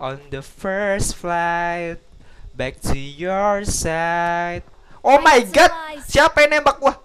On the first flight Back to your side. Oh my god! Siapa yang nembak gua?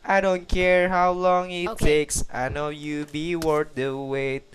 I don't care how long it Okay. takes. I know you be worth the wait.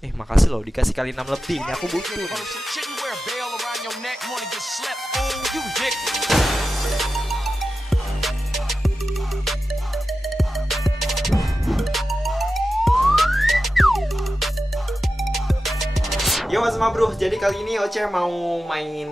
Eh makasih loh dikasih kali 6 lebih. Ini aku butuh mas Ma bro, jadi kali ini Oce mau main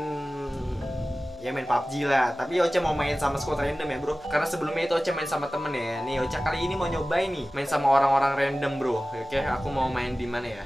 ya main PUBG lah. Tapi Oce mau main sama squad random ya bro. Karena sebelumnya itu Oce main sama temen ya. Nih Oce kali ini mau nyobain nih main sama orang-orang random bro. Oke aku mau main di mana ya?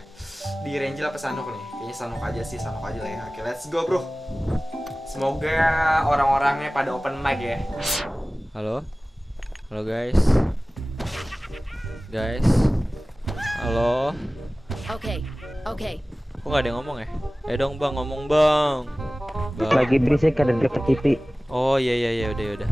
Di Rangel apa Sanok nih? Kayaknya Sanok aja sih Sanok aja lah ya. Oke let's go bro. Semoga orang-orangnya pada open mic ya. Halo? Halo guys. Guys. Halo? Okay, okay. Kok gak ada yang ngomong ya? Eh dong bang, ngomong bang. Bang. Lagi berisik ada deket TV. Oh iya iya iya udah udah.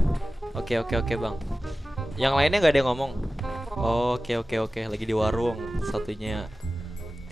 Oke oke oke bang. Yang lainnya nggak ada yang ngomong. Oke oke oke lagi di warung. Satunya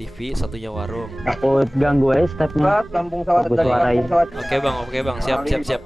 TV, satunya warung. Aku ganggu aja stepnya. Kampung suarain. Oke bang oke bang siap siap siap.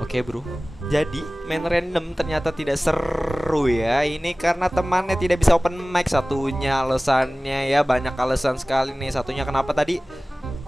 Oke bro. Jadi main random ternyata tidak seru ya. Ini karena temannya tidak bisa open mic satunya alasannya ya banyak alasan sekali nih. Satunya kenapa tadi?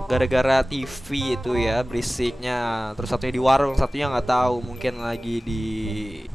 Gara-gara TV itu ya berisiknya. Terus satunya di warung, satunya nggak tahu mungkin lagi di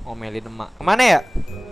omelin emak. Ke mana ya?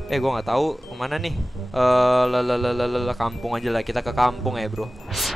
Eh gua nggak tahu ke mana nih. La, kampung aja lah kita ke kampung ya bro.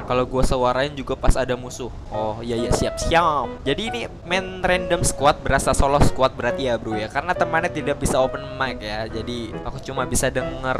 Kalau gua sewarain juga pas ada musuh. Oh iya iya siap siap. Jadi ini main random squad berasa solo squad berarti ya bro ya. Karena temannya tidak bisa open mic ya. Jadi aku cuma bisa denger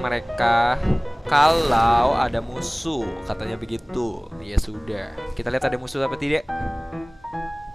mereka kalau ada musuh katanya begitu. Ya sudah. Kita lihat ada musuh apa tidak.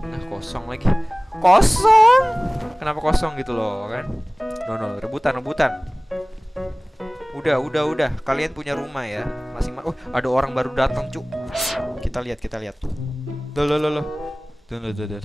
Nah kosong lagi. Kosong. Kenapa kosong gitu loh kan? No no rebutan rebutan. Udah, udah, udah. Kalian punya rumah ya. Masing Oh, ada orang baru datang, Cuk. Kita lihat, kita lihat. Loh, loh, loh, loh. Tuh, tuh.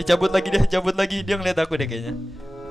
Eh, cabut lagi deh, cabut lagi. Dia ngeliat aku deh kayaknya.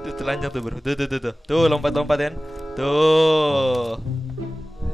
Tuh, telanjang tuh, bro. Tuh, tuh, tuh, tuh. Tuh, lompat-lompat kan. Tuh.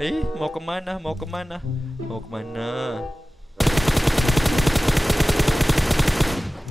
Eh, mau ke mana? Mau ke mana? Mau ke mana?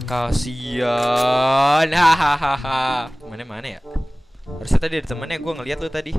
Kasian. Hahaha. Mana mana ya? Harusnya tadi ada temennya gue ngeliat tuh tadi.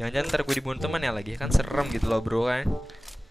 Jangan-jangan ntar gue dibunuh teman ya lagi kan serem gitu loh bro kan.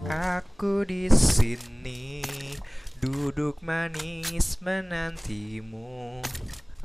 Aku di sini duduk manis menantimu.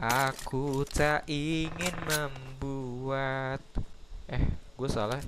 Aku tak ingin membuat eh gue salah.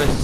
Wes.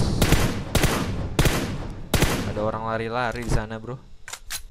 Ada orang lari-lari di sana, Bro.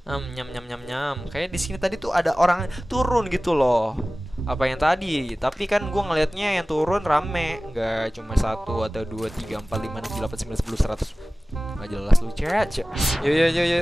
Am, nyam nyam nyam nyam. Kayak di sini tadi tuh ada orang turun gitu loh. Apa yang tadi? Tapi kan gua ngelihatnya yang turun rame, nggak cuma satu atau dua, tiga, empat, lima, enam, tujuh, delapan, sembilan, sepuluh, seratus. Nggak jelas lu, cek. Yo yo yo yo.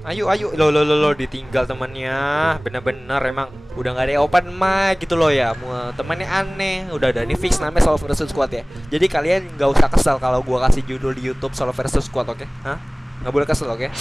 Ayo ayo lo lo lo lo ditinggal temannya bener-bener emang udah nggak ada open mic gitu loh ya temannya aneh udah ada ini fix namanya solo versus squad ya jadi kalian nggak usah kesal kalau gua kasih judul di YouTube solo versus squad oke Hah nggak boleh kesel oke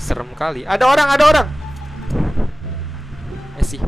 serem kali ada orang ada orang eh sih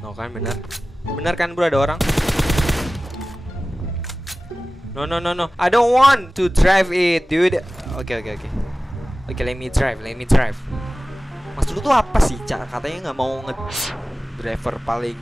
no kan benar benar kan bro ada orang No no no no. I don't want to drive it, dude. Oke oke oke. Oke, let me drive, let me drive. Maksud lu tuh apa sih, Cak? Katanya nggak mau nge driver paling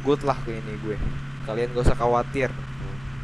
good lah kayak ini gue. Kalian gak usah khawatir.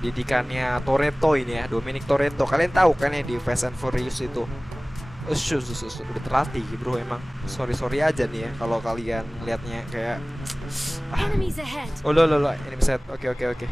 Didikannya Toretto ini ya, Dominic Toretto. Kalian tahu kan ya di Fast and Furious itu. Ush, ush, ush. udah terlatih bro emang sorry sorry aja nih ya kalau kalian liatnya kayak ahead. oh lo lo lo ini set oke oke oke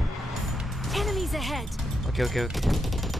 oke oke oke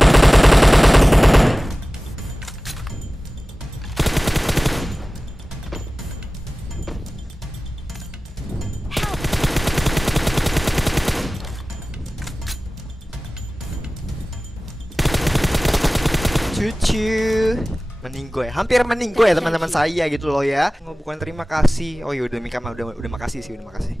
meninggoy hampir meninggoy ya teman-teman saya gitu loh ya oh, bukan terima kasih oh ya udah Mika mah udah udah makasih sih udah makasih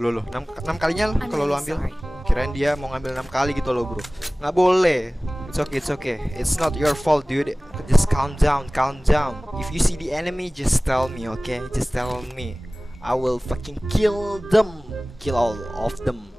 Lo lo, 6, kalinya lah I'm kalau lo ambil. Kirain dia mau ngambil 6 kali gitu loh, Bro. Nggak boleh. It's okay, it's okay. It's not your fault, dude. Just calm down, calm down. If you see the enemy, just tell me, okay? Just tell me. I will fucking kill them. Kill all of them.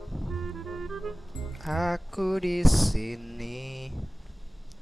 Aku di sini.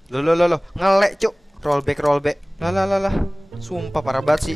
Lo lo lo lo, ngelek, Cuk. Rollback, rollback. Lah lah lah lah. Sumpah parah banget sih.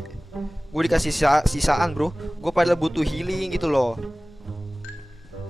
Gue dikasih sisa sisaan, Bro. Gue padahal butuh healing gitu loh.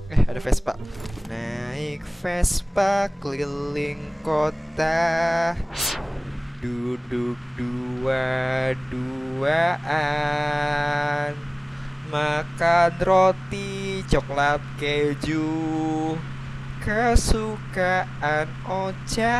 Eh, ada Vespa. Naik Vespa keliling kota. Duduk dua-duaan. Makan roti coklat keju. Kesukaan Ocha.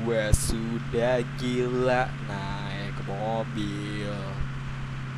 Gua sudah gila naik mobil.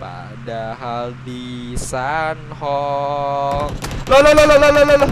Padahal di Sanhok Lo lo lo lo lo lo lo lo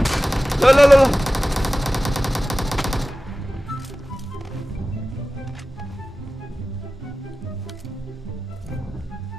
Lo lo lo lo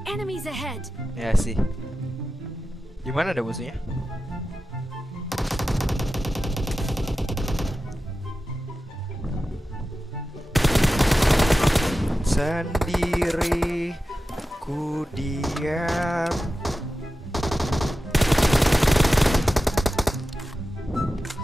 Enemies ahead. Ya sih Gimana ada musuhnya? Sendiri ku diam.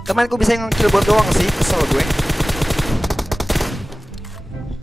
Temanku bisa nge-kill bot doang sih, kesel gue.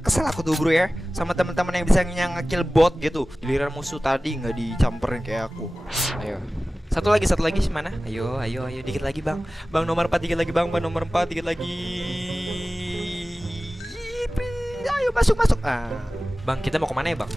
Kesel aku tuh bro ya. Sama teman-teman yang bisa nge-kill bot gitu. Giliran musuh tadi nggak dicamperin kayak aku. Ayo. Satu lagi, satu lagi mana? Ayo, ayo, ayo, dikit lagi bang. Bang nomor 4, dikit lagi bang, bang nomor 4, dikit lagi masuk, masuk. Ah. Bang, kita mau ke mana ya bang?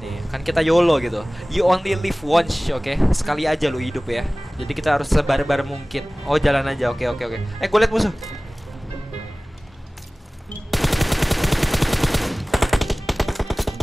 Nih, kan kita YOLO gitu. You only live once, oke? Sekali aja lu hidup ya. Jadi kita harus sebar-bar mungkin. Oh jalan aja, oke oke oke. Eh gue liat musuh.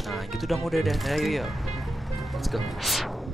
Nah gitu dong udah udah. Ayo yuk Let's go.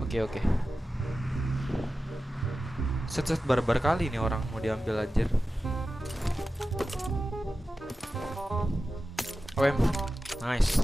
Oke oke. Set set barbar kali nih orang mau diambil anjir OM Nice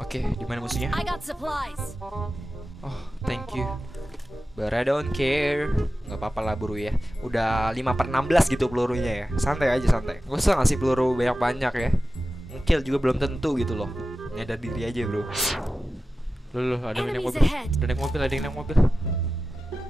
Oke, di mana musuhnya? I got supplies. Oh, thank you. But I don't care. Nggak apa-apa lah buru ya. Udah 5 per 16 gitu pelurunya ya. Santai aja santai. Gak usah ngasih peluru banyak-banyak ya. Ngekill juga belum tentu gitu loh. Nyadar diri aja bro. Loh, loh, ada yang naik mobil. Ada yang naik mobil, ada yang naik mobil.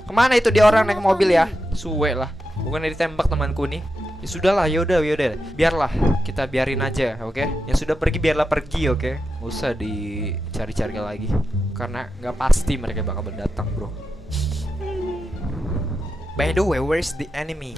Ke mana itu dia orang naik mobil ya? Suwe lah. Bukan ditembak temanku nih. Ya sudahlah, ya udah, ya udah. Biarlah, kita biarin aja, oke? Yang sudah pergi biarlah pergi, oke? Nggak usah dicari-cari lagi. Karena nggak pasti mereka bakal datang, bro. By the way, where's the enemy?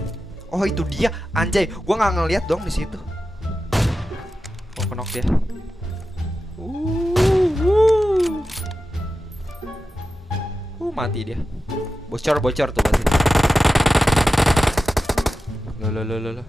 Oh itu dia, anjay. Gua nggak ngeliat dong di situ. Oh kenok dia. Uh, uh. Uh, mati dia. Bocor bocor tuh pasti. Loh loh loh loh. loh.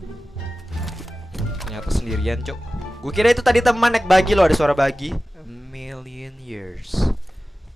Ternyata sendirian, Cok. Gue kira itu tadi teman naik bagi loh, ada suara bagi. Million years.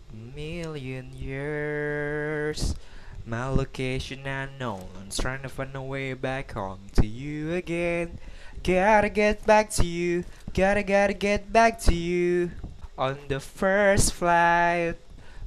Million years. My location unknown. Trying to find a way back home to you again. Gotta get back to you. Gotta gotta get back to you. On the first flight.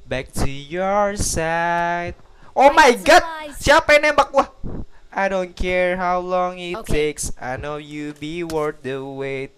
Back to your side. Oh my god! Siapa yang nembak gua? I don't care how long it Okay. takes. I know you be worth the wait.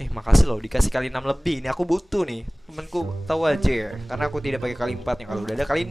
Eh makasih loh dikasih kali 6 lebih. Ini aku butuh nih. Temenku tahu aja ya Karena aku tidak pakai kali 4 yang Kalau udah ada kali 6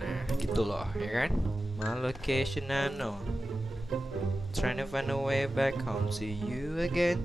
Nah gitu loh ya kan? My location unknown Trying to find a way back home. See you again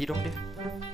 Mati dong dia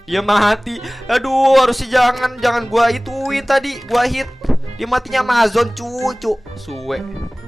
Dia mati. Aduh harusnya jangan Jangan gua ituin tadi Gua hit. Dia matinya Amazon cucu Suwe.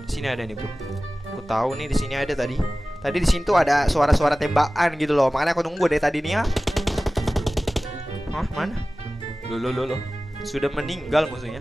Di sini ada nih bro Aku tahu nih di sini ada tadi. Tadi di sini tuh ada suara-suara tembakan gitu loh. Makanya aku nunggu dari tadi nih ya. Hah mana? Loh loh loh loh. Sudah meninggal musuhnya.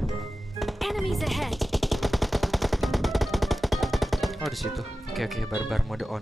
Oh di situ. Oke oke. Barbar mode on.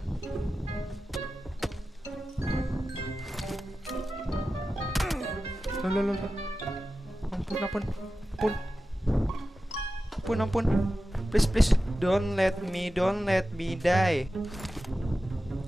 Loh, loh, loh. Ampun ampun ampun ampun ampun. Please please. Don't let me, don't let me die.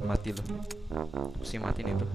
Mati lo. Mesti mati nih bro.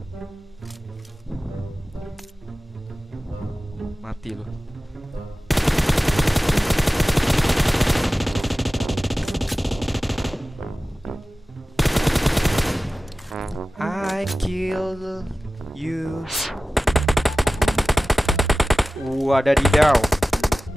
Mati lo. I kill you. Wadadidaw.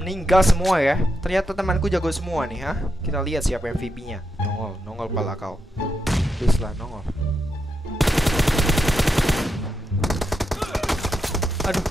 Meninggal semua ya. Ternyata temanku jago semua nih, ha? Kita lihat siapa MVP-nya. Nongol, nongol pala kau. Please lah, nongol. Aduh,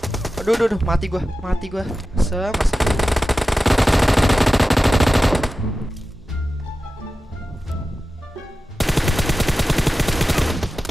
aduh, aduh, aduh, mati gua, mati gua. Sama sekali.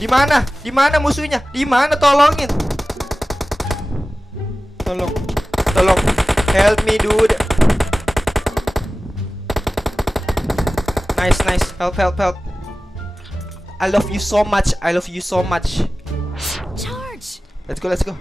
Di mana? Di mana musuhnya? Di mana tolongin? Tolong. Tolong. Help me, dude. Nice, nice. Help, help, help. I love you so much. I love you so much. Charge! Let's go, let's go.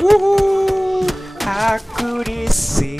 Wuhu, aku di sini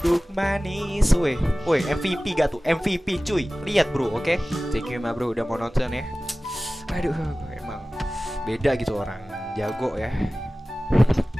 duduk manis, weh. Woi, MVP gak tuh? MVP cuy. Lihat bro, oke? Thank you ma bro udah mau nonton ya. Aduh, emang beda gitu orang. Jago ya.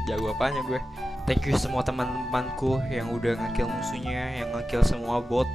Jago apanya gue? Thank you semua teman-temanku yang udah ngekill musuhnya, yang ngekill semua bot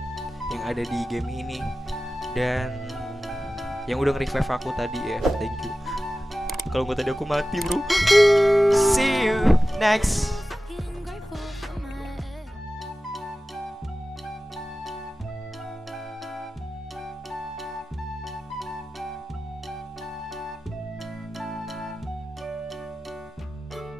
yang ada di game ini dan yang udah nge-revive aku tadi ya. Thank you. Kalau nggak tadi aku mati, Bro. See you next